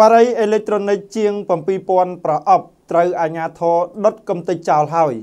បារីអេលិចត្រូនិកជាង7000ប្រអប់ត្រូវអាជ្ញាធរដុតកំទេចចោលហើយ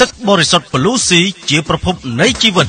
ទឹកបរិសុទ្ធ Blue Sea ជាប្រភពនៃជីវិត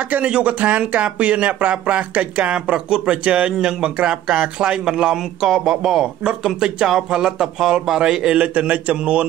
អគ្គនាយកដ្ឋានការពារអ្នកប្រើប្រាស់កិច្ចការប្រកួតប្រជែងនិងបង្ក្រាបការក្លែងបន្លំកបបដុតកំទេចចោលផលិតផលបារីអេឡិចត្រូនិកចំនួន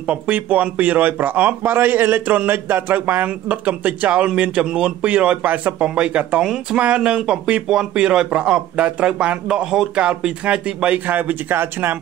7200ប្រអប់បារីអេឡិចត្រូនិកដែលត្រូវបានដុតកំទេចចោលមានចំនួន288កាតុងស្មើនឹង7200ប្រអប់ដែលត្រូវបានដកហូតកាលពីថ្ងៃទី3ខែវិច្ឆិកាឆ្នាំ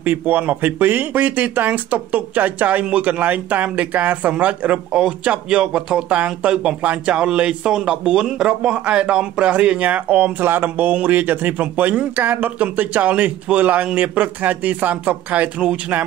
2022ពីទីតាំងស្តុបទុកចាយចាយមួយកន្លែងតាមដេកាសម្រាប់រឹបអូសចាប់យកវត្ថុតាងទៅបំផ្លាញចោលលេខ014របស់ឯកឧត្តមព្រះរាជអាជ្ញាអមសាលាដំបងរាជធានីភ្នំពេញការដុតកំទេចចោលនេះធ្វើឡើងនាព្រឹកថ្ងៃទី30ខែធ្នូឆ្នាំ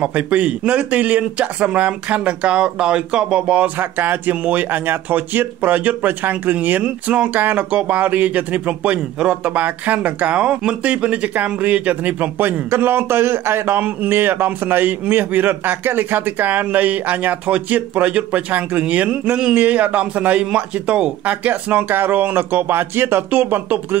2022នៅទីលានចាក់សំរាមខណ្ឌដង្កោដោយកបបសហការជាមួយអាជ្ញាធរជាតិប្រយុទ្ធប្រឆាំងគ្រឿងញៀនស្នងការនគរបាលរាជធានីភ្នំពេញរដ្ឋបាលខណ្ឌដង្កោមន្ទីរពាណិជ្ជកម្មរាជធានីភ្នំពេញកន្លងទៅឯកឧត្តមនាយឧត្តមស្នីមាសវិរិទ្ធអគ្គលេខាធិការនៃអាជ្ញាធរជាតិប្រយុទ្ធប្រឆាំងគ្រឿងញៀននិងនាយឧត្តមស្នីម៉ាក់ជីតូអគ្គស្នងក្នុងការរងនគរបាលជាតិទទួលបន្ទុកគ្រឿ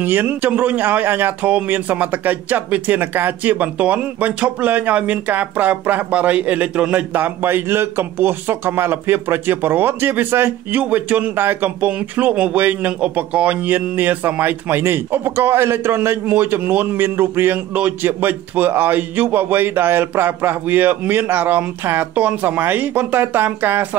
ងញៀនជំរុញឲ្យអាជ្ញាធរមានសមត្ថកិច្ចចាត់វិធានការជាបន្ទាន់បញ្ឈប់លែងឲ្យមានការប្រើប្រាស់បារីអេឡិចត្រូនិកដើម្បីលើកកម្ពស់សុខុមាលភាពប្រជាពលរដ្ឋជាពិសេសយុវជនដែលកំពុងឆ្លក់មកវិញនឹងឧបករណ៍ញៀននាសម័យថ្មីនេះឧបករណ៍អេឡិចត្រូនិកមួយចំនួនមានរូបរាងដូចជាប៊ិចធ្វើឲ្យយុវវ័យដែលប្រើប្រាស់វាមានអារម្មណ៍ថាទាន់សម័យប៉ុន្តែតាមការស្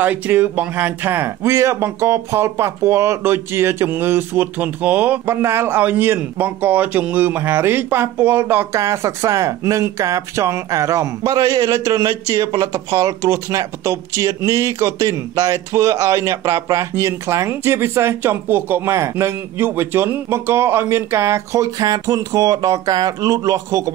រាវជ្រាវបង្ហាញថា វាបង្កផលប៉ះពាល់ដូចជាជំងឺសួតធ្ងន់ធ្ងរបណ្ដាលឲ្យញៀនបង្កជំងឺមហារីកប៉ះពាល់ដល់ការសិក្សា និងការផ្ចង់អារម្មណ៍បារីអេឡិចត្រូនិកជាផលិតផលគ្រោះថ្នាក់បន្ទប់ជាតិនីកូទីន ដែលធ្វើឲ្យអ្នកប្រើប្រាស់ញៀនខ្លាំងជាពិសេសចំពោះកុមារនិងយុវជន បង្កឲ្យមានការខូចខាតធ្ងន់ធ្ងរដល់ការលូតលាស់ខួរក្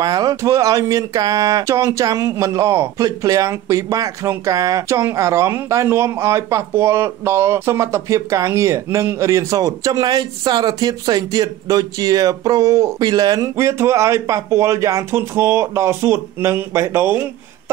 បាលធ្វើឲ្យមានការចងចាំមិនល្អភ្លេចភ្លាំងពិបាកក្នុងការចង់អារម្មណ៍ដែលនាំឲ្យប៉ះពាល់ដល់សមត្ថភាពការងារនិងរៀនសូត្រចំណែកសារធាតុផ្សេងទៀតដូចជាប្រូពីឡែនវាធ្វើឲ្យប៉ះពាល់យ៉ាងធ្ងន់ធ្ងរដល់សួត និងបេះដូង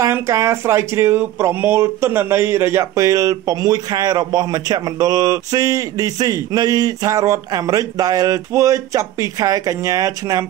តាមការស្រាវជ្រាវប្រមូលទិន្នន័យរយៈពេល6ខែរបស់មជ្ឈមណ្ឌល CDC នៃសហរដ្ឋអាមេរិកដែលធ្វើចាប់ពីខែកញ្ញាឆ្នាំ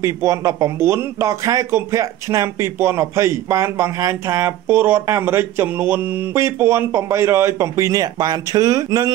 2019ដល់ខែកុម្ភៈឆ្នាំ2020បានបង្ហាញថាពលរដ្ឋអាមេរិកចំនួន2807នាក់បានឈឺនិង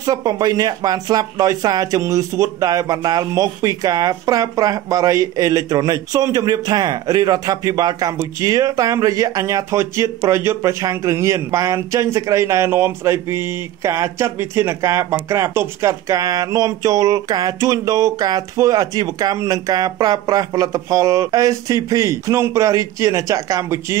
68នាក់បានស្លាប់ដោយសារជំងឺសួតដែលបណ្ដាលមកពីការប្រើប្រាស់បារីអេເລັກត្រូនិកសូមជម្រាបថារាជរដ្ឋាភិបាលកម្ពុជាតាមរយៈអាជ្ញាធរ រជាតិប្រយុទ្ធប្រឆាំងគ្រឿងញៀនបានចេញសេចក្តីណែនាំស្តីពីការចាត់វិធានការបង្ក្រាបទប់ស្កាត់ការនាំចូលការជួញដូរការធ្វើអាជីវកម្មនិងការប្រើប្រាស់ផលិតផល STP ក្នុងព្រះរាជាណាចក្រកម្ពុជា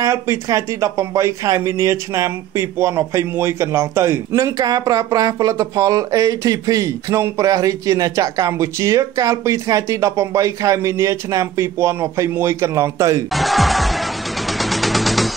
កាលពីថ្ងៃទី18ខែមីនាឆ្នាំ2021កន្លងទៅនិងការប្រើប្រាស់ផលិតផល ATP ក្នុងព្រះរាជាណាចក្រកម្ពុជា កាលពីថ្ងៃទី18ខែមីនាឆ្នាំ2021កន្លងទៅ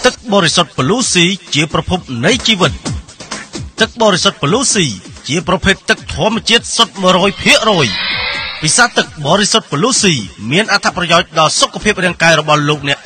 ទឹកបរិសុទ្ធ Blue Sea ជាប្រភពនៃជីវិត ទឹកបរិសុទ្ធ Blue Sea ជាប្រភេទទឹកធម្មជាតិសុទ្ធ100%ពិសាទឹកបរិសុទ្ធ Blue Sea មានអត្ថប្រយោជន៍ដល់សុខភាពរាងកាយរបស់លោកអ្នក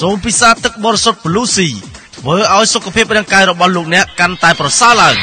សូមពិសាទឹកបរិសុទ្ធ Blue Sea ធ្វើឲ្យសុខភាពរាងកាយរបស់លោកអ្នកកាន់តែប្រសើរឡើង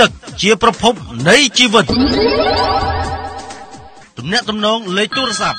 ទឹកជាប្រភពនៃជីវិតទំនាក់ទំនងលេខទូរស័ព្ទ